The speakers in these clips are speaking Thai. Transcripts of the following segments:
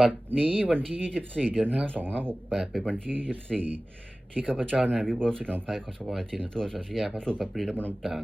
บัดนี้วันที่ 24 เดือน 5 2568 เป็นวันที่ 24 ที่ข้าพเจ้านายวิบุตรสินของภัยขอถวายสิ่งทั่วสัตยาพระสูตรปรีและมนต์ต่าง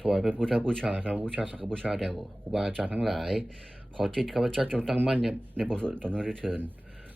ถวายเป็นพุทธบูชาธรรมบูชาสักบูชาแด่ครูบาอาจารย์ทั้งหลาย ขอจิตข้าพเจ้าจงตั้งมั่นในบทสวดตนนี้เถิด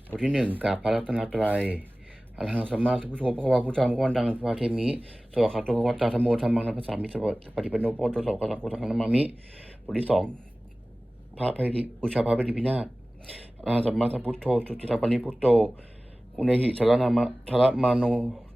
บทที่หนึ่งกาบพระรัตนตรัยอรหังสัมมาสัมพุทโธพระวาพุทธามกวันดังพระเทมิสวัสดิ์ตัวพระวัตตาธรรมโมธรรมังนัพสามิสวัสดิ์ปฏิปนโนโพธิโสกัสสังโฆสังฆนามามิบทที่สองพระภัยริบูชาพระภัยริพินาศ อาสัมมาสัมพุทโธ สุจิตาปนิพุทโธกุเนหิชลนามะชลมาโน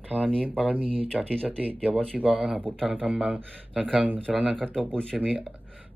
ทานิปารมีจัติสติ เดวชิวาอาหาพุทธังธรรมังสังฆังสรนังคัตโตปุชมิ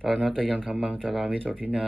ตานาตยังธรรมังจารามิโสทินา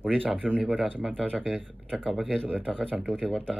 บุริสามชุนนิพดาสมันตาจักเกจักกะวะเคสุเอตากะสันตุเทวตา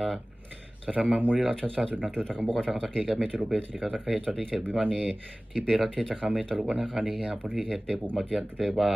สัทธมังมุริราชสาสุนันตุสักขมกชังสักเคกะเมจุรุเบสิริกาสักเคจติเขตวิมานีทีเปรัตเทจักขเมตลุวนาคานีหาพุทธิเขตเตปุมาเจียนตุเตวา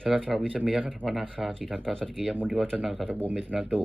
ชลชราวิสเมียคัตพนาคาสีทันตาสติกิยมุนิวัจนังสัตบุเมตุนันตุ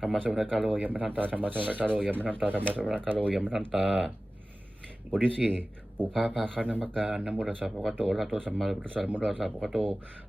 ธรรมสวรกาโลยมทันตาธรรมสวรกาโลยมทันตาธรรมสวรกาโลยมทันตาบทที่สี่ปุพาภาคานามการนโมตัสสะภะคะโตอะระหะโตสัมมาสัมพุทธัสสะนโมตัสสะภะคะโต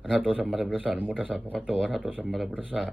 อะระหะโตสัมมาสัมพุทธัสสะนโมตัสสะภะคะวะโตอะระหะโตสัมมาสัมพุทธัสสะ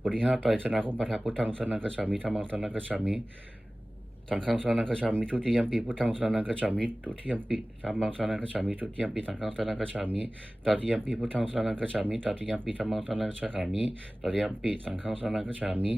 บทที่ห้าไตรสนาคมปทาพุทธังสนังกัจฉามิธรรมังสนังกัจฉามิสังฆังสนังกัจฉามิทุติยมปีพุทธังสนังกัจฉามิทุติยมปีธรรมังสนังกัจฉามิทุติยมปีสังฆังสนังกัจฉามิตติยมปีพุทธังสนังกัจฉามิตติยมปีธรรมังสนังกัจฉามิตติยมปีสังฆังสนังกัจฉามิ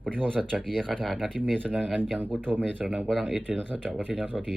พุทธิโหสัจจกิยคาถานาทิเมสนังอัญญังพุทโธเมสนังวรังเอเตนะสัจจวัฒนสที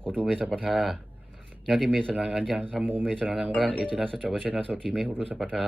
โหตุเมสปปทา นาทิเมสนังอัญญังธรรมโมเมสนังวรังเอเตนะสัจวัฒนโสทีเมหุรุสปทา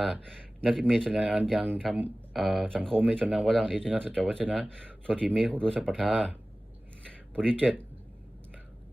นาทิเมสนังอัญญังธรรมอ่าสังโฆเมสนังวรังเอเตนะสัจวัฒนโสทีเมหุรุสปทาบทที่เจ็ด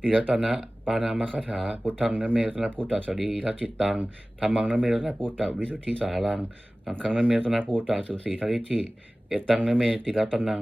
ติรตนะปานามคาถาพุทธังนเมตนะพุทตัสดีรัจิตตังธรรมังนเมตนะพุทธวิสุทธิสารังสังฆังนเมตนะพุทธสุสีทริธิเอตังนเมติรตนัง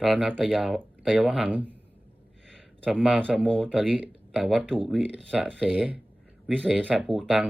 ตารนัตยาตยวหังสัมมาสมโมตริ ตวัตถุวิสเส วิเศษภูตัง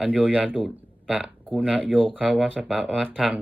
อัญโยยานตุตะคุณโยคาวาสปะวัตทัง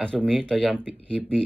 อสุมิตยัมปิหิปิ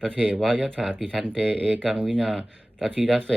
ตเทวายถาติทันเตเอกังวินาตทีรเส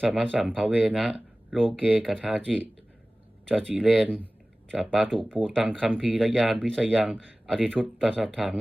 สมสัมภเวนะ โลเกกทาจิจจิเลนจะปาตุภูตังคัมภีรยานวิสยังอธิทุตตสถัง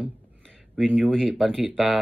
วินยูหิปันธิตา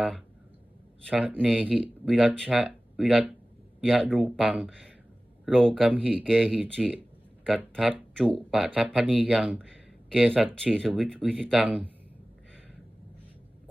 ชะเนหิ วิรัชะวิรัชยะรูปัง โลกัมหิเกหิจิ กัตทัจจุปะทัพพนียัง เกสัจฉิสุวิวิธิตัง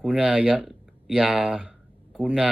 คุณายะยา คุณา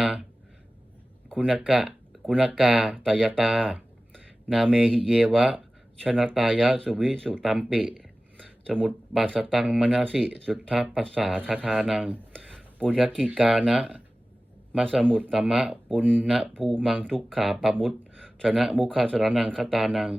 คุณกะ คุณกาตายตา นาเมหิเยวะ ชนตายะสุวิสุตัมปิ สมุตบาสตังมนาสิ สุทธาปัสสาทาทานัง ปุญญติกานะมาสมุตตมะปุณณภูมังทุกขาปมุต ชนะมุขาสรนังคตานัง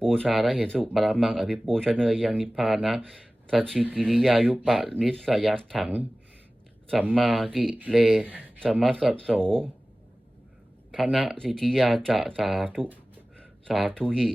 ปูชาระเหสุบาลมัง อภิปูชเนยยังนิพพานะสัชิกิริยายุปะนิสยัสถัง สัมมากิเลสมัสสโสธนะสิทธิยาจะสาธุสาธุหิ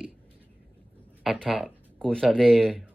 อัฏฐกุสเล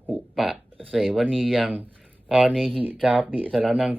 หุปะ เสวนียังปาเนหิจาปิสรนัง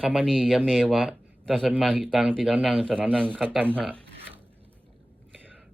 คมณียเมวะตัสมาหิตังติรนังสรนังคตัมหะ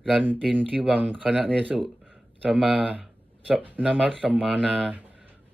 รันตินทิวังคณะเนสุสมาสนมัสสมานา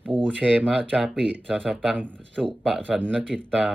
ปูเชมะจาปิสัสตังสุปะสันนจิตตา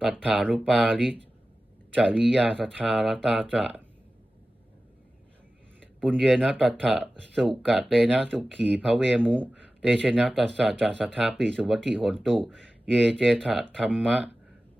ตัฏฐานุปาลิจริยาสทารตาจะปุญเยนะตัฐะสุกะเตนะสุขีพระเวมุเตชนะตัสสะจะสทาปิสุวัติหนตุ เยเจถะธรรมะ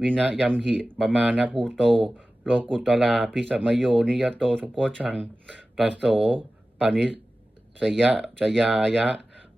วินะยัมหิปมาณภูโต โลกุตลาพิสมโย นิยโตสุโพชังตัสโสปานิสยะจยายะ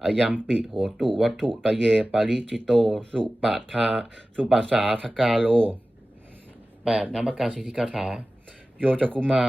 อายัมปิโหตุวัตถุตะเย ปาริจิโต สุปะทา สุปัสสาทกาโลแปดนามการสิทธิกาถา โยจักุมา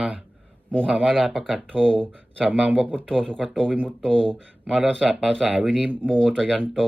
โมหามาลาประกัตโทสัมมังวพุทโธ สุขโต วิมุตโต มารสะปาสาวินิโมจยันโต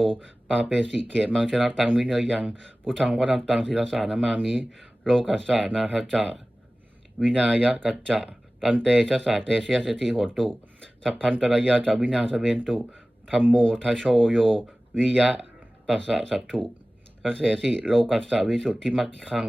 ปาเปสิเขมังชนะตังวิเนยยัง พุทธังวรันตังศิลสานามามิ โลกัสสะนาทจะ วินายะกัจจะตันเตชะสาเตเชียเสติโหตุ สัพพันตรยาจาวินาสเวนตุธรรมโมทโชโย วิยะตัสสะสัตถุกเสสิโลกัสสวิสุทธิมักขิคัง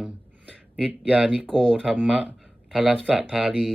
นิยานิโกธรรมะทรัสสะทารี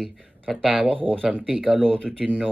สตาวะโหสันติกาโลสุจินโน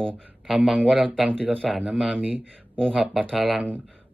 ธรรมังวรันตังติรสานามามิ โมหะปัทารัง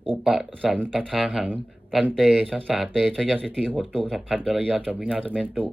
อุปสันตทาหัง ตันเตชัสาเตชยสิทธิโหตุ สัพพันตรยาจวินาศเมนตุ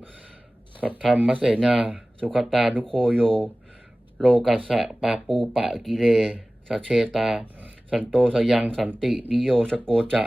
สัทธรรมมเสนา สุขตานุโคโย โลกัสสะปาปูปะกิเลสเชตา สันโตสยังสันติ นิโยชโกจะ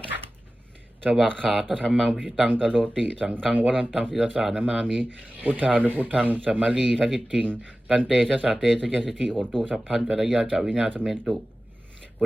จวาขาตธรรมังวิชิตังกะโลติ สังฆังวรันตังศิรสานามามิพุทธานุพุทธังสมารีทัติจริง ตันเตชะสาเตสยสิทธิโหตุ สัพพันตรยาจวินาสเมนตุ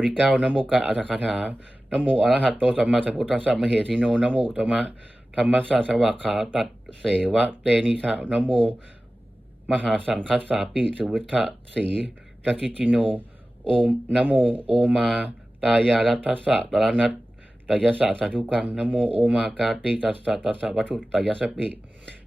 บริเก้านโมกะอัตถคาถานโมอรหัตโตสัมมาสัมพุทธัสสะมเหสิโนนโมตมะธรรมสสะสวากขาตัดเสวะเตนิทานโม มหาสังคัสสาปิสุวิทะสีจักิจิโน โอมนโมโอมา ตายารัตสะตระนัตตยสสะสาธุกังนโมโอมากาติตัสสะตัสสะวัตุตยสสปิ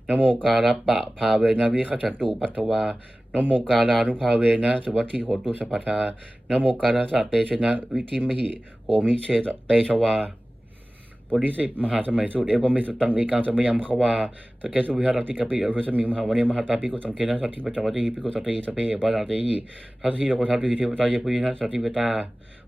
นโมการัปปะภาเวนะวิขจันตุปัตวา นโมการานุภาเวนะสวัตถิโหตุสปทานโมการัสสะเตชนะ วิธิมหิโหมิเชตเตชวาบทที่สิบมหาสมัยสูตรเอวเมสุตังเอกังสมยยมภควาสเกสุวิหารติกปิอรุสมิงมหาวันเนมหาตาปิกุสังเกนะสัตถิปจวัติปิกุสติสเปเอวาราเตหิทัสสีโลกทัตุหิเทวตายพุยินะสัตติเวตา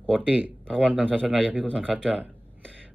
โหติภควันตังศาสนายพิกุสังคัจจะ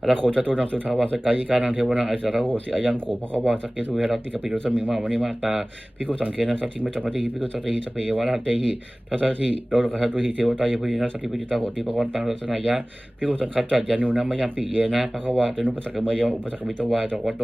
อรโคจตุนังสุทาวาสกายิกานังเทวนังไอสารโหสิอายังโขภควาสเกสุวิหารติกปิอรุสมิงมาวันเนมาตาปิกุสังเกนะสัตถิปัจจวัติปิกุสติสเปเอวาราเตหิทัสสีโลกทัตุหิเทวตายพุยินะสัตติปิจิตาโหติภควันตังศาสนายะพิกุสังคัจจัดยานุนะมยังปิเยนะภควาตนุปสักกะเมยอุปสักกมิตวาจกวัตโต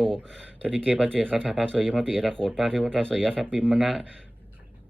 สติเกปเจคาถาภาเสยมติเอตโขตาเทวตาเสยทัพปิมนะ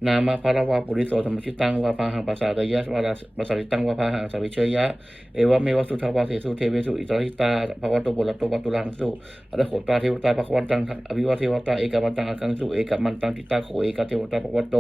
นามะภารวาปุริโสธรรมชิตังวาพาหังปัสสาตยะวาราปัสสาริตังวาพาหังสาวิเชยะ เอวะเมวสุทาวาเสสุเทเวสุอิตริตาภควโตบุรตโตวัตุลังสุอรโขตาเทวตาภควันตังอภิวาเทวตาเอกมันตังอากังสุเอกมันตังทิตาโขเอกเทวตาภควโต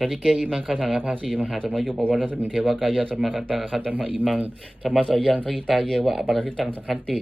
ทัติเกอิมังคาถังอาภาสีมหาสมัยยุปวัตสมิงเทวกายาสมาคตาคาตมะอิมังธรรมสยังทักิตาเยวะอปาราทิตังสังคันติ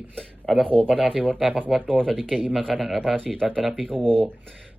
อรโขปดาเทวตาภควโตสัติเกอิมังคาถังอาภาสีตัตระพิกโว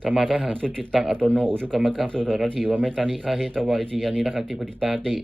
ธรรมาทหังสุจิตตังอัตโนอุชุกรรมกังสุตรถีวะเมตานิคาเฮตวายจียานิรักันติปฏิตาติ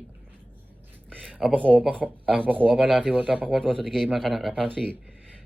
อปโขอปโขอปราทิวตาภควโตสัติเกมังคาถังอภาสี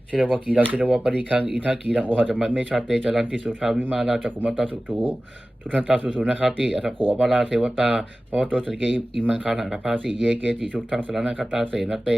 เชลวากีรังเชลวาปริคังอินทากีรังโอหะจมัตเมชาเตจารันติสุทาวิมาลาจักขุมตตาสุถูทุทันตาสุสุนาคาติอัตโขอปาราเทวตาพระตโตสติเกอิมังคาถังคาภาสีเยเกติชุทังสรนังคตาเสนเต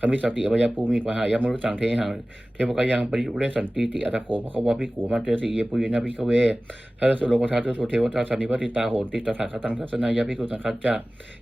คมิสติอภยภูมิกวหายมรุจังเทหังเทวกายังปริยุเรสันติติอัตโขภควาภิกขุมันเตสิเยปุยนาภิกเวทัสสุโลกทัสสุเทวตาสันนิปติตาโหนติตถาคตังทัศนายาภิกุสังคัจจะ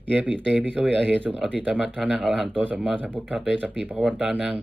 เยปิเตภิกเวอเหสุงอติตมัทธานังอรหันโตสัมมาสัมพุทธเตสปีภควันตานัง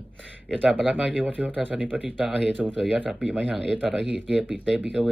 เอตาปรมาเยวชิวตาสนิปติตาเหสุเสยยะสัปปิมหังเอตระหิเจปิเตปิกเว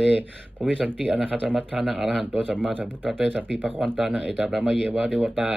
ภวิสันติอนาคตมัทธานังอรหันโตสัมมาสัมพุทธเตสัพพิภควันตานังเอตาปรมเยวะเดวตา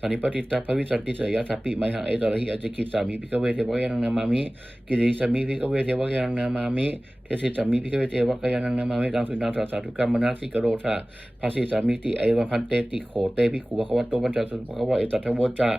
สนิปติตาภวิสันติเสยยะสัปปิมหังเอตระหิอจกิสามีปิกเวเทวะยังนามามิกิริสามีปิกเวเทวะยังนามามิ เทศิสามีปิกเวเทวะยังนามามิตังสุนันทสาธุกรรมนาสิกโรธาภาสิสามิติไอวังคันเตติโขเตภิขุภควโตปัญจสุภควะเอตัทวจา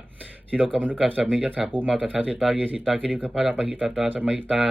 สิโลกรรมนุกัสสมิยถาภูมาตถาเสตาเยสิตาคิริคพาราปหิตตาสมัยตา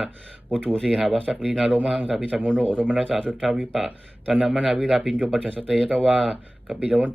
ปุถุสีหาวสักลีนาโลมังสาพิสัมโมโนโอตมนัสสาสุทธาวิปะตานามนาวิลาพินโยปัจจสเตตวากปิดวัน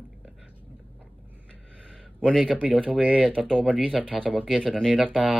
วันนี้กปิโดชเวตโตบันวิสัทธาสวเกสนเนรตา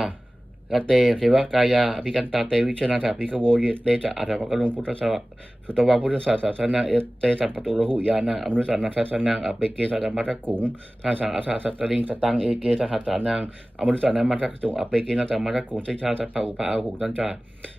ลาเตเทวกายาอภิกันตาเตวิชนาถาภิกโวเยเตจะอัฏฐวกลุงพุทธสวะสุตวาพุทธศาสสนาเอเตสัมปตุระหุยานาอมนุสานัสสนังอเปเกสัตมัทกุงทาสังอาสาสัตตลิงสตังเอเกสหัสสานังอมนุสานัมัทกุงอเปเกนัสมัทกุงเชชาสัพพะอุปาอาหุตันจา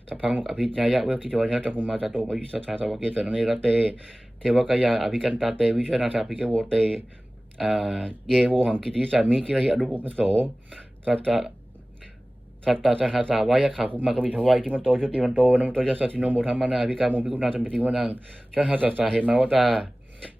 สัพพังอภิญญายะเวคิจวัญญะจักุมาจโตมยุสัทธาสวเกสนเนรเต เทวกายาอภิกันตาเตวิชนาถาภิกโวเตอ่าเยโวหังกิติสามิกิริยอนุปุปโสสัจ จะสัตตาสหัสาวายขาคุมากบิทวายที่มันโตชุติมันโตนมันโตยัสสะทิโนโมธรรมนาภิกามุภิกุณาสมิติวนังชาหัสสาเหมาวตา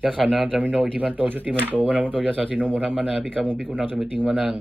ยะขานาจามิโนอิทิมันโตชุติมันโตวันมันโตยัสสะทิโนโมธรรมนาภิกามุภิกุณาสมิติวนัง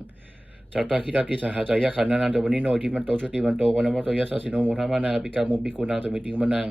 จัตตาคิตาติสหัสายะขานานันตวันิโนอิทิมันโตชุติมันโตวนามันโตยัสสิโนโมธรรมนาภิกามุภิกุณาสมิติวนัง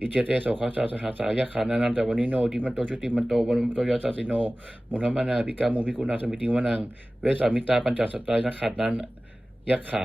อิเจเตโสขัสสะสหัสายะขานานันตวันิโนอิทิมันโตชุติมันโตวนามันโตยัสสิโนโมธรรมนาภิกามุภิกุณาสมิติวนังเวสามิตาปัญจสัตตายนักขัดนั้น ยักขา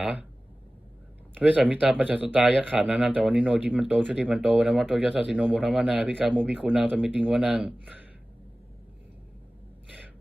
เวสามิตาปัจจสตายักขานานันแต่วันนี้โนจิมันโตชุติมันโตนะวัตโตยัสสะสิโนโมธรรมนาพิกาโมพิคุนาสมิติงวนัง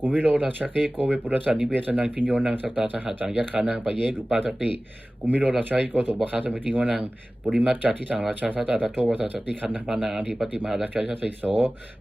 กุมิโลราชาเคโกเวปุรสันนิเวสนังพิญโยนังสตาสหัสังยคานังปะเยอุปาสติ กุมิโลราชาเคโกสุบคาสมิติวนังปุริมัจจทิสังราชาสัตตาตโทวสัสสติคันธมานังอันธิปติมหาราชาสิโส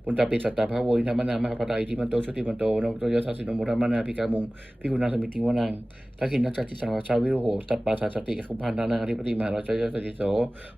ปุณตปิสัตตาภะโวอินทมนามหาปตาอิทิมันโตชุติมันโตนโตยสัสสิโนมุธรรมนาภิกามุงพิกุณาสมิติวนังทักขินนัจจาทิสังราชาวิโรโหสัตปาสัสติคุพันธานังอธิปติมหาราชาสิโส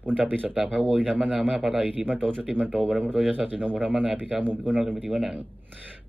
ปุณตปิสัตตาภะโวอินทมนามหาปตาอิทิมันโตชุติมันโตวโตยสัสินมุธรรมนาภิกามุงพิกุณาสมิติวนัง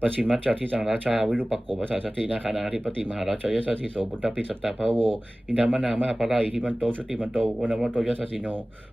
ปชิมัจจทิสังราชาวิรุปกโกภาษาสตินาคานาธิปติมหาราชยสัสสิโสบุตตปิสตตาภาโวอินทามนามหาภราอิทิมันโตชุติมันโตวนวัตโตยสัสสิโน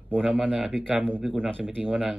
มูธรรมนาภิการมุงพิกุณาสมิติงวนัง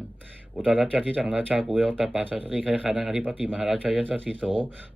อุตรัจจาทิสังราชากุเวรตปาสสติคาคานาธิปติมหาราชยสัสสิโส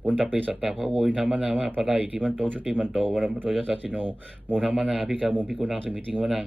บุตตปิสตตาภาวโวินทามนามาภราอิทิมันโตชุติมันโตวนามโตยสัสสิโนโมธรรมนาภิการมุพิกุณาสมิติงวนัง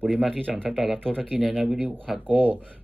ปุริมาทิสังทัตตาลัทโททกินเนนะวิริวหาโก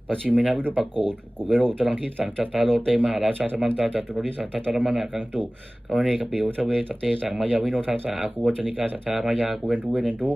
ปชิมินาวิรุปโกกุเวโรจรังทิสังจัตตาโลเตมหาราชาสมันตาจัตุรทิสังทัตตารมนากังตุกวเนกปิวชเวสเตสังมายาวิโนทัสสะอาคูวจนิกาสัทธามายากูเวนทุเวเนนทุ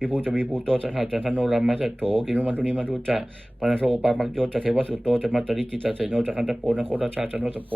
วิภูจะวิภูโตสหัจันทโนรัมมัสโถกินุมันทุนิมันทุจะปานโทปามักโยจะเทวสุตโตจะมัตริจิตาเสโนจะคันตะโปนะโคราชาชนสโป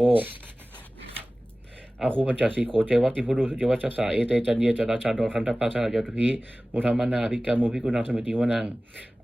อาคูปัญจสีโขเจวัติพุรุสุเจวัชสาเอเตจันเยจราชาโดคันตปัสสะยตุพิมุธรรมนาภิกามุภิกุณังสมิติวนัง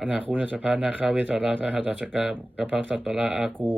อนาคูนสภานาคาเวสาราสหัสสกากะพัสสัตตราอาคู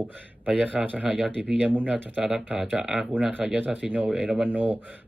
ปยคาสหายาติพิยมุนาจตารักขาจะอาคูนาคายสัสิโนเอราวันโน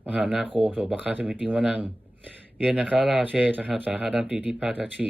มหานาโคโสบคาสมิติวนัง เยนาคาราเชสหัสสาหาดันติทิพาทชิ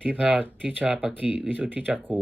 ทิพาทิชาปกิวิสุทธิจักขู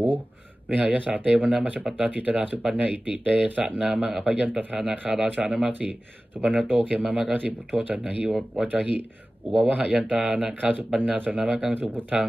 วิหายสาเตวนามัชปตาจิตราสุปัญญาอิติเตสะนามังอภยันตทานาคาราชานามาสีสุปันโตเขมามากาสิพุทโธสันหิวจาหิ อุบวะหยันตานาคาสุปัญญาสนามากังสุพุทธัง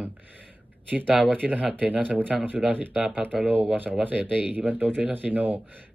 ชิตาวชิรหัตเถนะสมุชังอสุราสิตาภัตโลวาสวัสเสเตอิทิมันโตช่วยทัสสิโน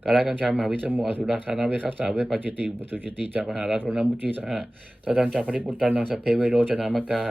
กาลกัญชามหาวิสมุอสุราธานาเวคัสสาเวปัจจิติอุปสุจิติจากมหาราชนามุจีสหะตจันจากพริปุตตานังสเพเวโรจนามกา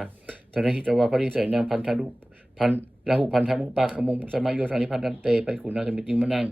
ธนหิตวาพริเสนางพันธนุ พันลาหุพันธมุปาคมุงสมัยโยธานิพันธันเตไปขุนนาสมิติมนัง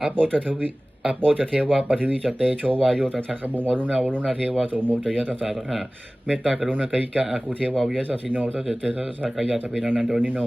อโปจทวิ อโปจะเทวาปฐวิจเตโชวายโยตถาคบุงวรุณาวรุณาเทวาโสโมจยตัสสาสหะเมตตากรุณากยิกาอาคูเทวาวิยสัสสิโนสัจเตสัสสากายาสเปนานันโตนิโน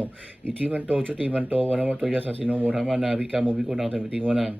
อิทิมันโตชุติมันโตวนวันโตยสัสสิโนโมธรรมานาภิกาโมภิกุณังเสมิติวนัง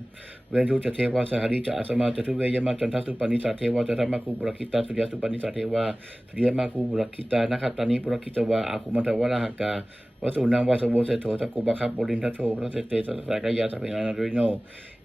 เวนทุจเทวาสหริจะอาสมาจทุเวยมาจันทสุปนิสาเทวาจะธรรมคูบุรคิตาสุริยสุปนิสาเทวาสุริยมาคูบุรคิตานัคตานิบุรคิตวาอาคุมันทวราหกาวสุนังวาสโวเสโถสกุบะคับบุรินทโทพระเสเตสัสสากายาสเปนานันโตนิโน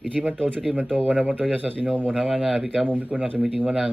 อิทิมันโตชุติมันโตวันวันโตยสัสสิโนโมทาวานาภิกามุมิกุณาสมิติวนัง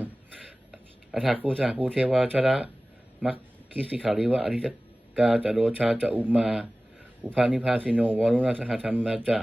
อัฏฐาคูสาภูเทวาชระมักคิสิขาริวะอริตกาจะโดชาจะอุมา อุปานิพาสิโนวารุณาสหธรรมมาจะ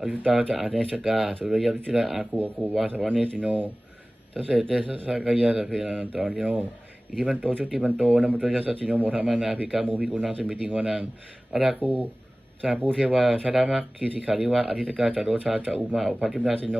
อายุตาจะอาเนชกา สุริยรุจิระอาคูอาคูวาสวาเนสิโนทัสเสเตสัสกายาสเพนันตรนิโน อิทิมันโตชุติมันโตนัมโตยสัสสิโนโมทามานาภิกามุภิกุณาสมิติงวนังอัฏฐาคูสาภูเทวาชาดามักคีสิขาริวะอธิตกาจาโรชาจาอุมาอุปัติมนาสิโน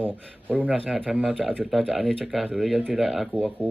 วรุณาสหธรรมาจะอจุตตาจะอเนชกาสุริยจุระอาคูอาคู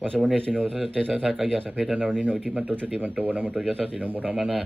วาสวเนสิโนทัสเตสัสากายาสเพตนานิโนที่มันโตชุติมันโตนะมันโตยัสสิโนโมธรรมานา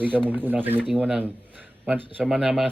วิกามุวิกุณาสมิติงวนังมันสมานามา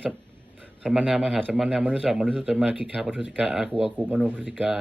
สมนามหาสมนามนุสามนุษย์ตมาคิขาปทุสิกาอาคูอาคูมโนปทุสิกา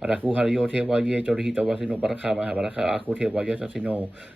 อาราคูหารโยเทวาเยจริหิตวาสิโนปรคามหาปรคาอาคูเทวายสัสสิโน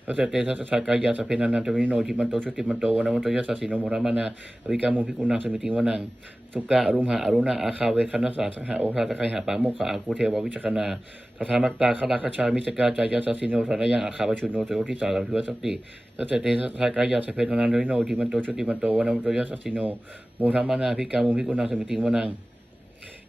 ทัสเตทัสสากายาสเพนันนันตวิโนทิมันโตชุติมันโตวันวันโตยัสสิโนโมรมานาอวิกามุพิกุณังสมิติวนังสุกาอรุมหาอรุณาอาคาเวคณสาสังหาโอทาตะไคหาปาโมกขอากูเทววิจกนาตถามักตาคลาคชามิสกาจายาสสิโนสารยังอาคาปชุนโนเตโรทิสาสัมพิวสติทัสเตทัสสากายาสเพนันนันตวิโนทิมันโตชุติมันโตวันวันโตยัสสิโนโมรามานาพิกามุพิกุณังสมิติวนัง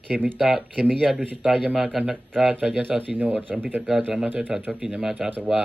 เคมิตาเคมิยาดุสิตายามากันกาจายาสาสิโนสัมพิตกาสามาเตถาชตินมาจาสวา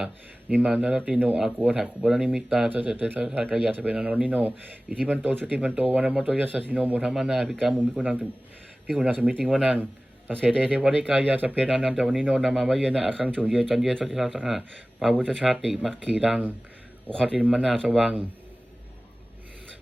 นิมานนติโนอากูถาคุบรนิมิตาสเสเตสากายาสเปนานนิโนอิทิมันโตชุติมันโตวันมโตยาสสิโนโมธรรมานาภิกามุมิกุนังพิกุณาสมิติวนัง ตเสเตเทวริกายาสเพนานันตวนิโนนามาวเยนะอคังฉุเยจันเยสติสาสังหะปาวุชชาติมักขีดังโอคติมนาสวัง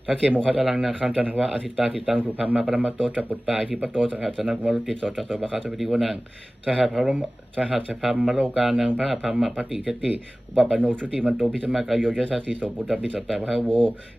ถ้าเคโมคัตอลังนาคามจันทวะอธิตาติตังสุภามมาปรมาโตจักปุตตาอิทิปโตสังหัสนักุมารติโสจัตโตบาคาสปิติวนังสหัสพรมสหัสพรมโลกานังพระพรมปฏิเทติ อุปปโนชุติมันโตพิสมากายโยยสัสสิโสปุตตปิสัตตะพะโว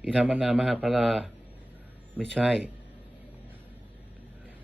อิธรรมนามหาพลาไม่ใช่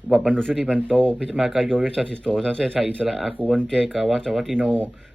อุปปโนชุติมันโต พิจมากายโยยสัสสิโสสัสเซชัยอิสระอาคูวันเจกาวะสวัติโน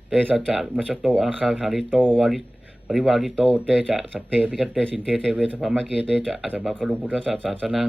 เตสัจจมัชโตอาคาหาริโตวาริปริวาริโต เตจะสัพเพพิกันเตสินเทเทเวสภามะเกเตจะอัตตบากรุพุทธศาสสาสนัง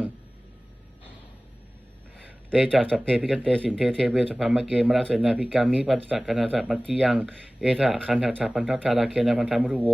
เตจัสสพเพพิกันเตสินเทเทเวสภามเกมราเสนาพิกามิปัสสักกนาสัพมัติยัง เอธะคันธาชาพันธชาดาเคนาพันธามุทุโว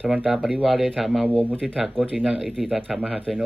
ธรรมตาปริวาเลธามาโวมุทิถาโกจินังอิติตาธรรมหาเสโน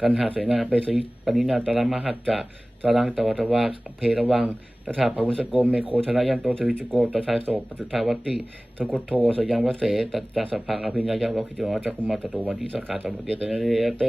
กันหาเสนาเปสิปนินาตระมหัจจะ ตรังตวัตวาเพระวังตถาภวุสโกเมโคธนะยันโตสวิจุโกตถายโสปจุทาวัตติทกุตโทสยังวเสตัจจสพังอภิญญายาวคิจวัจักคุมาตโตวันที่สกาสมเกตเนเรเต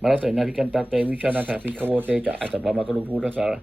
มาลเสนาภิกันตาเตวิชานาถาภิกขโวเตจะอัตตบามากรุภูตสาร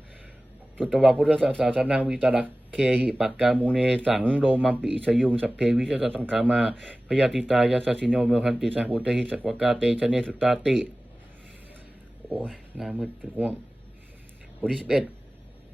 จุตวาพุทธศาสาสนังวิตรักเคหิปักกามูเนสังโลมัมปิชยุงสัพเพวิชาสังคามาพยาติตายาสสิโนเมหันติสหุเตหิสกวกาเตชเนสุตาติ โอ้ยหน้ามืดง่วง บทที่สิบเอ็ด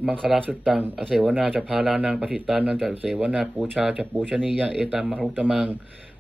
มังคลาสุตตัง อเสวนาจะพาลานังปฏิตานังจัเสวนาปูชาจะปูชนียังเอตามมรุตมัง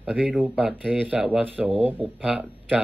ปภิรูปัตเทสวโสปุพะจะ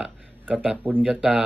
กตปุญญาตา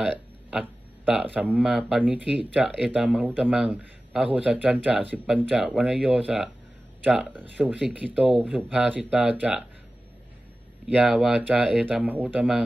อัตตะสัมมาปณิธิจะเอตามมรุตมังพาหุสัจจันจะสิปัญจะวนโยสะจะสุสิกิโต สุภาสิตาจะยาวาจาเอตามหุตมัง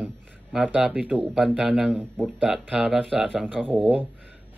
มาตาปิตุอุปันธานังบุตตะทารัสสะสังคโห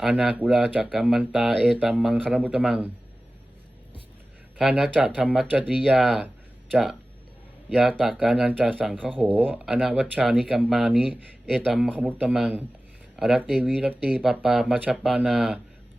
อานากุลาจักกัมมันตาเอตัมมังคารมุตตมังทานาจัธรรมจติยาจะยาตากานันจะสังคโห อนาวัชานิกัมมานิเอตัมมคมุตตมังอรัตติวีรติปปามาชปานา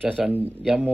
จะสัญญโม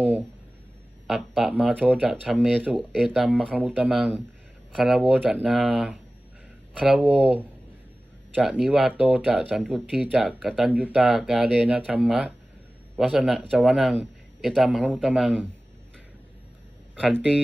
อัปปะมาโชจะชัมเมสุ เอตัมมคมุตตมังคารโวจะนาคารโวจะนิวาโตจะสันตุทีจะกตัญยุตากาเดนะธรรมะ วัสนะสวนัง เอตามังมุตมัง ขันตี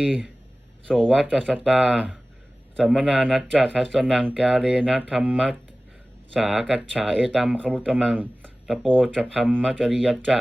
โสวัจสตาสัมมนานัจจทัสนังกาเลนะธรรมัสากัจฉาเอตามคมุตมังตะโปจะพัมมจริยจะ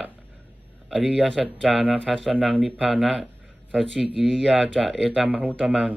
อริยสัจจานาทัสนังนิพพานะสัจฉิกิริยาจะเอตามคมุตตมัง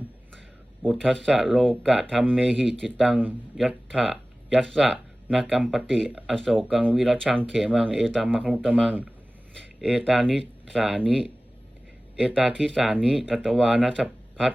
บุทัสสะโลกะธรรมเมหิจิตัง ยัตถะยัสสะ นากัมปติอโศกังวิรชังเขมัง เอตามคมุตมัง เอตานิสานิ เอตาทิสานิกัตวานัสพพัท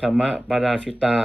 ธรรมปราชิตา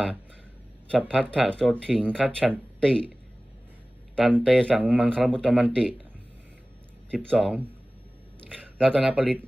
สัพพัทธโสถิงคัจฉันติ ตันเตสังมังคลมุตตมันติสิบสองรัตนปริต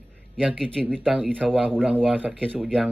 ยังกิจิวิตังอิทวาหุลังวาสักเคสุยัง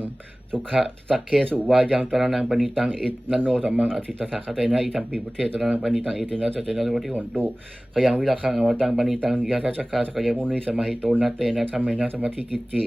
สุขะสักเคสุวายังตระนังปณิตังอินโนสัมมังอธิตถาคตนะอิทัมปีพุทเทตระนังปณิตังอิตินะสัจเจนะสวัติหนตุขยังวิราคังอวตังปณิตังยาทัชกาสกยมุนีสมาหิโตนะเตนะธรรมเมนะสมาธิกิจจิ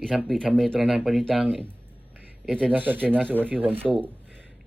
อิทัมปีธรรมเมตระนังปณิตังเอเตนะสัจเจนะสุวัติหนตุ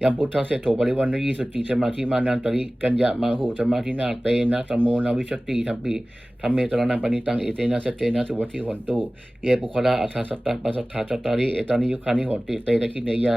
ยัมพุทธเสโถปริวันยีสุจิสมาธิมานันตริกัญญามาหุสมาธินาเตนะสมโมนาวิชติธรรมปิธรรมเมตรนังปณิตังเอเตนะสเจนะสุวัติหนตุเยปุคลาอัฏฐสัตตังปัสสัทธาจตาริเอตานิยุคานิหนติเตตะคิเนยา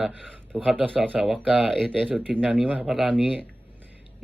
ทุขัตตสสะสาวกาเอเตสุทินานิมหาพรานิ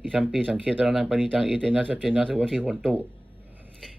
อิทัมปีสังเคตรนังปณิตังเอเตนะสเจนะสุวัติหนตุ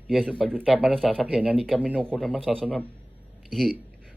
เยสุปยุตตาปัสสะสัพเพนานิกัมมิโนโคธรรมสสสนะหิ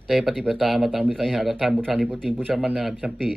เตปฏิปตามาตังวิคัยหารัตามุทานิพุติงพุชามันนาพิสัมปี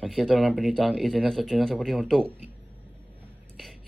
สังเกตนังปณิตังเอเตนะสัจเจนะสัพพิหนตุ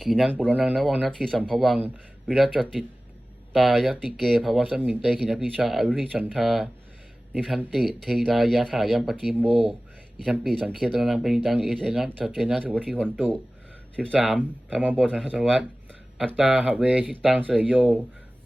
ขีนังปุรนังนวังนัตถีสัมภวัง วิรัจจติตายติเกภาวะสมิงเตขีนพิชาอวิริฉันทานิพันติเทรายาถายัมปฏิโมอิทัมปีสังเกตนังปณิตังเอเตนะสัจเจนะสุวัติหนตุสิบสามธรรมบทสังฆสวัตอัตตาหเวชิตังเสยโย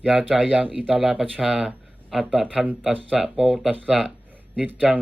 ยาจายังอิตาลาปชา อัตตทันตัสสะโปตัสสะนิจจัง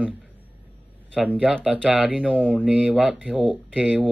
สัญญาตาจาริโน เนวะเทโอเทโว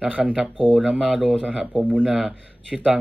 นาคันทัพโพนามาโดสหพมุนา ชิตัง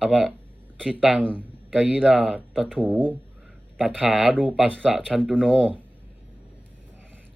อปะชิตังกายิลาตถูตถาดูปัสสะชันตุโน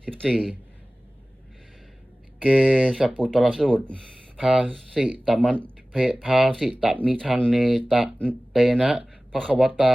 สิบสี่เกสปุตรสูตร ภาสิตมันเพภาสิตมิทังเนตะเตนะภควตา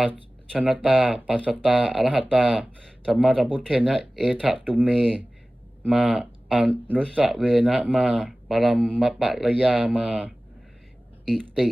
ชนตา ปัสสตาอรหัตตาสัมมาสัมพุทเทนะ เอทะตุเม มาอนุสะเวนะมา ปรัมมปะระยามา อิติ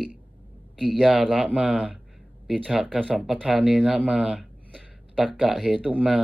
กิยาละมา ปิชากสัมปทานเนนะมา ตักกะเหตุมา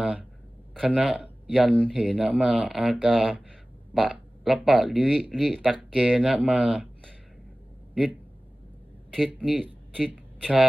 คณะยันเหนะมา อากาปะละปะลิวิลิตักเกนะมานิทิศนิทิ ชา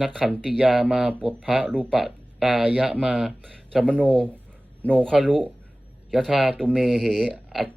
นักขันติยามาปุพพะรูปะตายะมาสัมโน โนคารุยะธาตุเมเห อัต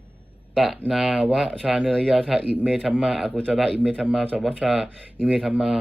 ตนาวะชาเนยยะธาอิเมธรรมาอากุศลอิเมธรรมาสวัชชา อิเมธรรมา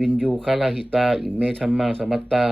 วินยูคาราหิตา อิเมธรรมาสมัตตา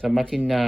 สมัทินา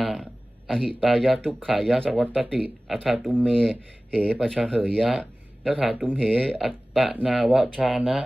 อหิตายะทุกขายะสวัตตติอัฏฐาตุเม เหปชะเหยะยะถาตุมเห อัตตนาวชานะ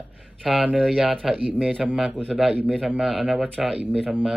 ชาเนยาทาอิเมธรรมากุสดาอิเมธรรมาอนาวชาอิเมธรรมา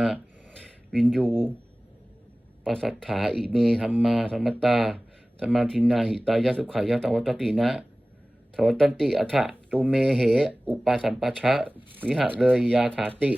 วินยูปัสสัทธาอิเมธรรมาสมัตตาสมาทินาหิตายะสุขายะตวัตตินะสวัตตันติอัฏฐะตุเมเห อุปาสัมปชะ วิหะเลยยาถาติ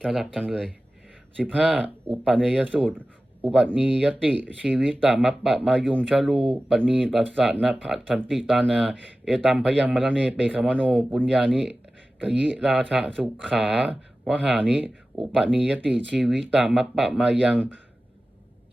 จะหลับจังเลยสิบห้าอุปเนยสูตร อุปนียติ ชีวิตตามัปปะมายุงชาลูปนีตัสสะนะผัสสันติตานา เอตัมพยังมรณเนเปคามโน ปุญญานิกยิราชะสุขาวหานิ อุปนียติชีวิตตามัปปะมายัง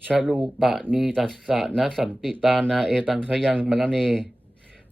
ชาลูปะนีตัสสะนะสันติตานา เอตังสยังมรณเน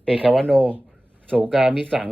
เปคาวโน โสกามิสัง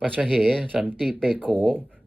ปัชเห สันติเปโข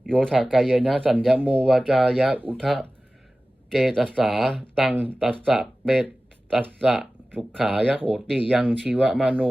โยธากายนะสัญญโมวาจายะอุทะ เจตสาตังตัสสะเปตัสสะสุขายะโหติยังชีวมโน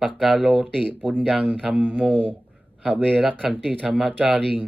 ปกาโลติปุญญังธรรมโมหเวรักขันติธรรมจาริง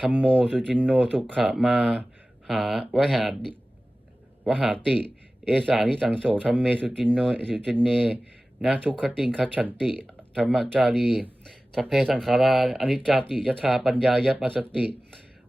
ธรรมโมสุจินโนสุขะมาหาวหาดิวหาติ เอสานิสังโสธรรมเมสุจินโนสุจินเนนะทุกขติงคัฉันติธรรมจารีสเพสังขาราอนิจจติยถาปัญญายปัสสติ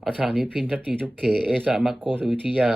อัฏฐานิพินทัติทุกเข เอสามัคโคสุวิทยา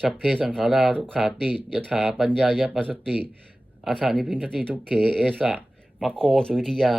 สัพเพสังขาราทุกขาติยถาปัญญายปัสสติอัฏฐานิพินทัติทุกเข เอสะมัคโคสุวิทยา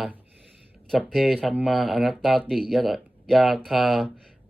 สัพเพธรรมาอนัตตาติยะยาธา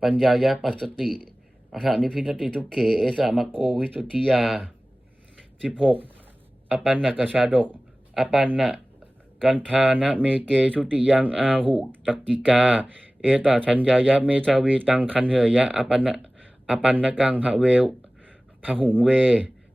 ปัญญายปัสสติอัฏฐานิพินทัติทุกเข เอสามัคโควิสุทธิยาสิบหกอปันนกชาดก อปันนะกันทานะเมเกชุติยังอาหุตกิกา เอตาชัญญายะเมชาวีตังคันเหยะอปันนะอปันนกังหะเววพหุงเว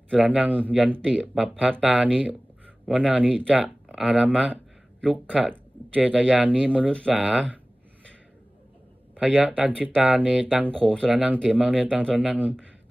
สรนังยันติปัปพตานิวนานิจะอารมะ ลุกขะเจตยานิมนุษสาพยะตันชิตาเนตังโขสรนังเขมังเนตังสรนัง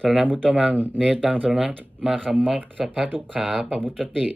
สรณมุตตมัง เนตังสรณมาคัมมัสสัทุกขาปมุตติ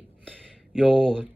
โย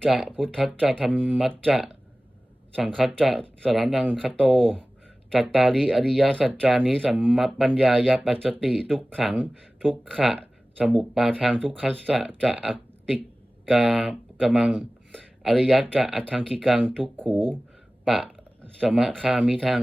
จะพุทธจะธรรมัจจะ สังคัจจะสรนังคโต จัตตาริอริยสัจจานิสัมมปัญญายาปัสติ ทุกขัง ทุกขะ สมุปปาทางทุกขัสสะจะอติกากมัง อริยจะอัตถังคิกังทุกขูปะสมะคามิทัง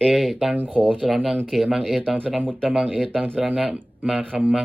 เอตังโขสรนังเขมังเอตังสรมุตตมังเอตังสรณะมาคัมมะ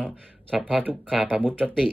สัพพะทุกขาปมุจติ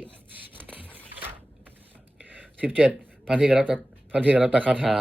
สิบเจ็ดพันธิกรัตพันธิกรัตคาถา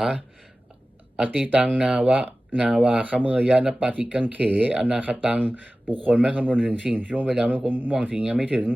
อติตังนาวะนาวาคเมยานปาติกังเข อนาคตัง บุคคลไม่คำนวณถึงสิ่งที่ล่วงไปแล้วไม่ควรมองสิ่งยังไม่ถึง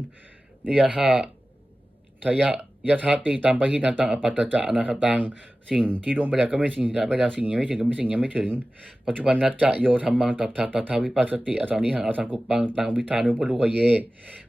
นิยธาทยะยะธาตีตามปะหินันตังอปัตตจะอนาคตัง สิ่งที่ล่วงไปแล้วก็ไม่สิ่งที่ได้ไปแล้วสิ่งยังไม่ถึงก็ไม่สิ่งยังไม่ถึง ปัจจุบันนัจจะโยธรรมังตัทธาตัทธาวิปัสสติอสังนิหังอสังกุปังตังวิธานุปลุกเย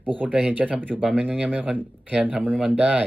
บุคคลใดเห็นจะทำปัจจุบันไม่งั้นไม่แคนทำมันวันได้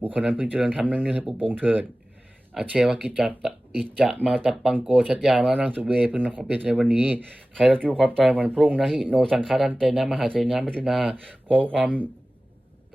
บุคคลนั้นพึงเจริญทำเนื่องๆให้ปุโปงเถิด อเชวกิจจตอิจจะมาตับปังโกชัดยามานังสุเวพึงนำความเป็นในวันนี้ ใครเราจูความตายวันพรุ่งนะฮิโนสังคารันเตนะมหาเสนามัจจุนาเพราะความ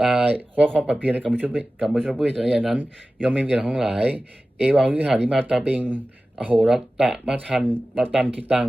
ตายเพราะความปรับเพียรในกรรมชุบกรรมชุบวิจารณญาณนั้นย่อมไม่มีกันทั้งหลาย เอวังวิหาริมาตาเบงอโหรัตตะมาทันมาตันทิตัง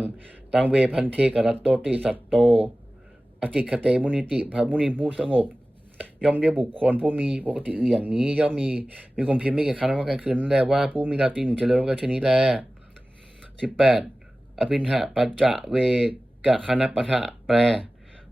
ตังเวพันเทกรัตโตติสัตโต อจิคเตมุนิติพระมุนีผู้สงบ ย่อมเรียกบุคคล ผู้มีปกติอื่นอย่างนี้ ย่อมมีมีความเพียรไม่แก่คันว่ากลางคืนนั่นแลว่าผู้มีราตรีหนึ่งเจริญว่าชนี้แลสิบแปดอภินหะปัจจะเวกะคณปะทะแปล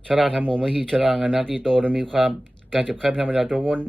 ชราธรรมโมมหิชรางอนาติโตเรามีความการเจ็บไข้เป็นธรรมดาจวน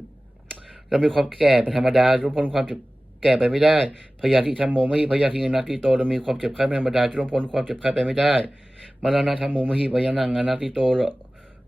เรามีความแก่เป็นธรรมดาจนพ้นความเจ็บแก่ไปไม่ได้ พยาธิธรรมโมมหิพยาธิอนาติโตเรามีความเจ็บไข้เป็นธรรมดาจนพ้นความเจ็บไข้ไปไม่ได้มรณะธรรมโมมหิพยานังอนาติโต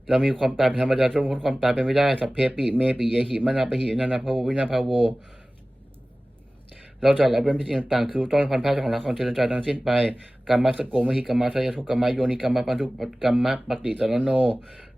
เรามีความตายเป็นธรรมดาจนพ้นความตายไปไม่ได้ สัพเพปิเมปิเยหิมนาปหินานาภาโววินาภาโว เราจะรับเป็นพิธีต่างๆ คือต้นพันธุ์ผ้าของรักของเจริญใจทั้งสิ้นไปกรรมสโกมหิกรรมทยทุกกรรมโยนิกรรมปันทุกรรมปฏิสารโน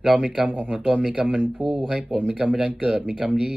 เรามีกรรมของของตนมีกรรมเป็นผู้ให้ผลมีกรรมเป็นการเกิด มีกรรมที่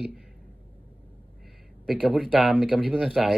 เป็นกรรมผู้ที่ตามมีกรรมที่เพิ่งอาศัย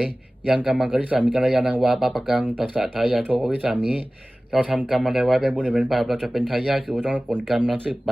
ยังกรรมังกริสามีกัลยาณังวาปาปะกังตัสสะทายาโทภวิสามิ เราทำกรรมอะไรไว้เป็นบุญหรือเป็นบาปเราจะเป็นทายาทคือว่าต้องผลกรรมนั้นสืบไป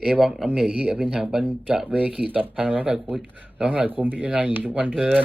เอวังอเมหิอภินถังปัญจเวขีตับพังแล้วหลายคุยแล้วหลายคุมพิจารณาอย่างทุกวันเทิน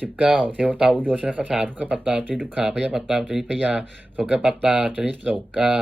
สิบเก้าเทวตาอุโยชนะคาถาทุกขปัตตาจิทุกขาพยาปัตตาจริพยาโสกปัตตาจริโสกา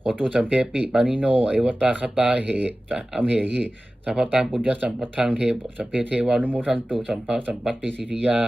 โหตุสัมเพปิปานิโน เอวตาคตาเหจอัมเหหิสัพพตังปุญญสัมปทังเทสพเพเทวานุโมทันตุสัมภาสัมปติสิทธิยา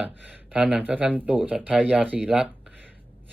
ทานังสัทันตุสัทธายาสีลักษ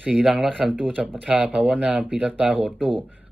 สีรังรักขันตุสัพพทาภาวนามปีรตาโหตุ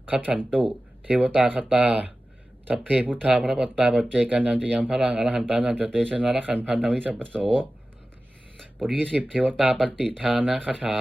คัจฉันตุ เทวตาคตาสัพเพพุทธาพระปัตตาปัจเจกันนันจะยังพระรังอรหันตานันจะเตชนะรักขันพันธวิสัพโสบทที่สิบเทวตาปฏิทานะคาถา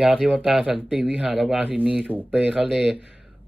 ยาเทวตาสันติวิหารวาสินีถูเปคะเล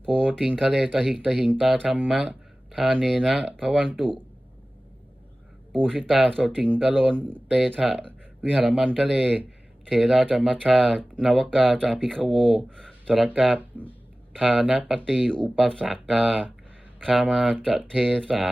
โพธิงคะเลตหิกตหิงตาธรรมะ ทาเนนะพระวันตุ ปูชิตาโสติงกะโลนเตถะวิหารมันทะเล เถราจามัชานาวกาจาพิคโว สรกาทานปฏิอุปสากา คามาจะเทสา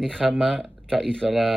นิคามะจะอิสรา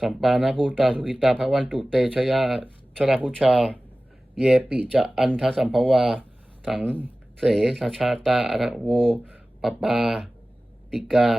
สัมปานาภูตาสุกิตาภวันตุเตชยาชราพุชา เยปิจะอันทสัมภวา สังเสสชาตาอระโวปปาติกา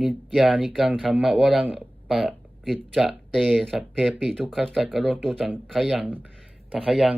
นิยานิกังธรรมวรังปะ กิจจะเต สัพเพปิทุกขสักกะโลตุสังขยังสังขยัง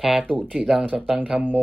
ทาตุจิรังสตังธรรมโม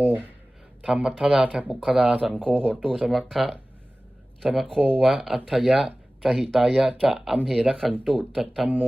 ธรรมัทราทปุคลาสังโฆโหตุสมัคคะสมคโควะ อัฏฐยะจหิตายะจะอัมเหระขันตุจัตธรรมโม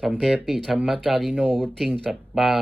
สัมเพปิธรรมจาริโนทิงสัปปา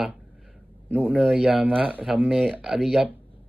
นุเนยยามะธรรมเมอริย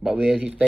บเวทิเต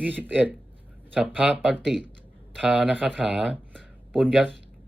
ยี่สิบเอ็ดสัพพะปฏิทานคาถา ปุญญ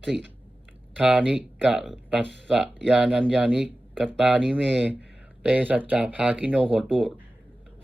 สิทานิกะตัสสะยานัญญานิกตานิเม เตสัจจาภาคิโนโหตุ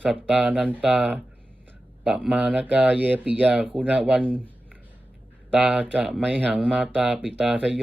สัตตานันตาปะมานกาเยปิยาคุณวันตาจะไมหังมาตาปิตาทโย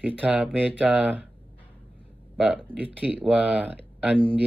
ทิทาเมจาปดิธิวา อันเย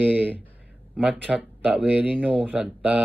มัชชัตตะเวริโนสันตา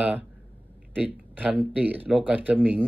ติทันติโลกัสสมิง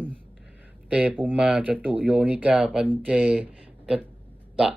เตปุมาจตุโยนิกาปัญเจกตะ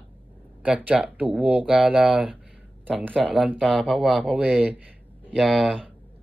กัจจตุโวกาลา สังสารันตาภวาพระเวยา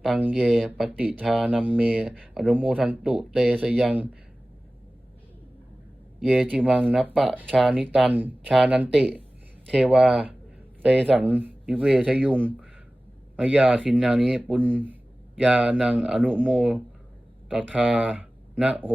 ตังเยปฏิทานัมเม อนุโมทันตุเตสยัง เยจิมังนปะชานิตัน ชานันติ เทวา เตสังวิเวทยุงมยาทินนานิปุญญานังอนุโมตทา นะโห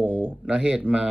นะเหตุมา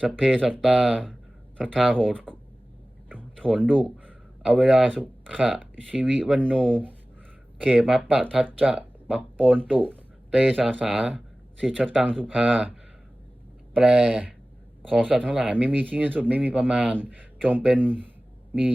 สเพสัตตาสัทธาโหโถนดุเอาเวลาสุขะชีวิวันโนเขมัปะทัจจะปัปโปนตุ เตสาสา สิชตังสุภา แปล ขอสัตว์ทั้งหลายไม่มีที่สิ้นสุดไม่มีประมาณ จงเป็นมี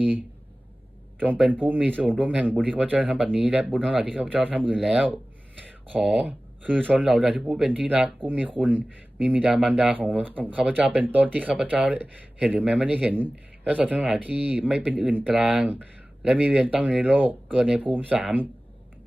จงเป็นผู้มีส่วนร่วมแห่งบุญที่ข้าพเจ้าทำบัดนี้และบุญทั้งหลายที่ข้าพเจ้าทำอื่นแล้ว ขอ คือชนเหล่าใดที่ผู้เป็นที่รักผู้มีคุณ มีมิดามารดาของของข้าพเจ้าเป็นต้นที่ข้าพเจ้าเห็นหรือแม้ไม่ได้เห็น และสัตว์ทั้งหลายที่ไม่เป็นอื่นกลาง และมีเวรตั้งในโลก เกิดในภูมิสาม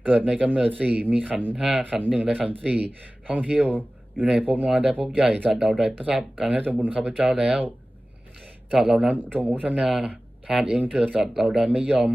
เกิดในกำเนิดสี่มีขันห้าขันหนึ่งและขันสี่ท่องเที่ยวอยู่ในภพน้อยและภพใหญ่สัตว์เหล่าใดทราบการให้สมบูรณ์ข้าพเจ้าแล้วสัตว์เหล่านั้นจงอุทนาทานเองเถิดสัตว์เหล่าใดไม่ยอม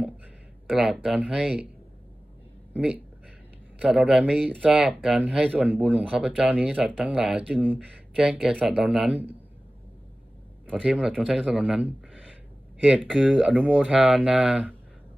กราบการให้มิ สัตว์เหล่าใดไม่ทราบการให้ส่วนบุญของข้าพเจ้านี้สัตว์ทั้งหลายจึงแจ้งแก่สัตว์เหล่านั้น ขอเทพเราจงใช้สัตว์เหล่านั้น เหตุคืออนุโมทานา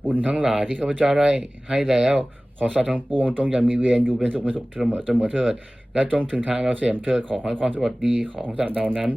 บุญทั้งหลายที่ข้าพเจ้าได้ให้แล้ว ขอสัตว์ทั้งปวงจงอย่ามีเวรอยู่เป็นสุขเป็นสุขเสมอเสมอเถิด และจงถึงทางเราเสียมเถิดขอให้ความสวัสดีของสัตว์เหล่านั้น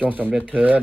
จงสำเร็จเถิด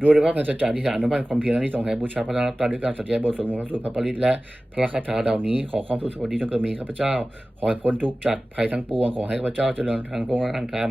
ด้วยพระพันธจาริฐานอนุบันความเพียรและที่ส่งแห่บูชาพระรัตนตรัยด้วยการสัตย์ใจบทสวดมนต์พระสูตรพระปริตและพระคาถาเหล่านี้ขอความสุขสวัสดีจงเกิดมีข้าพเจ้า ขอให้พ้นทุกข์จากภัยทั้งปวง ขอให้ข้าพเจ้าเจริญทางพระและทางธรรม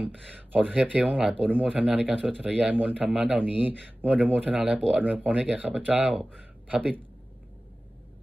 ขอเทพเทวทั้งหลายโปรดอนุโมทนาในการสวดสัตยายมนต์ธรรมะเหล่านี้เมื่ออนุโมทนาและโปรดอนุโมทนาให้แก่ข้าพเจ้าพระปิต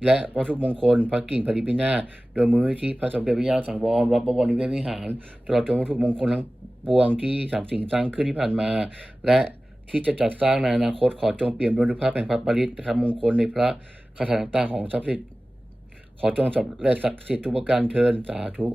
และวัตถุมงคล พระกิ่งพระริปินาโดยมือที่พระสมเด็จพระญาณสังวรวัดบวรนิเวศวิหาร ตลอดจนวัตถุมงคลทั้งปวงที่สามสิ่งสร้างขึ้นที่ผ่านมา และ ที่จะจัดสร้างในอนาคตขอจงเปี่ยมด้วยภาพแห่งพระปริตคำมงคลในพระคาถาต่างๆของทรัพย์สิทธิ์ขอจงสำเร็จศักดิ์สิทธิ์ทุกประการเทินสาธุ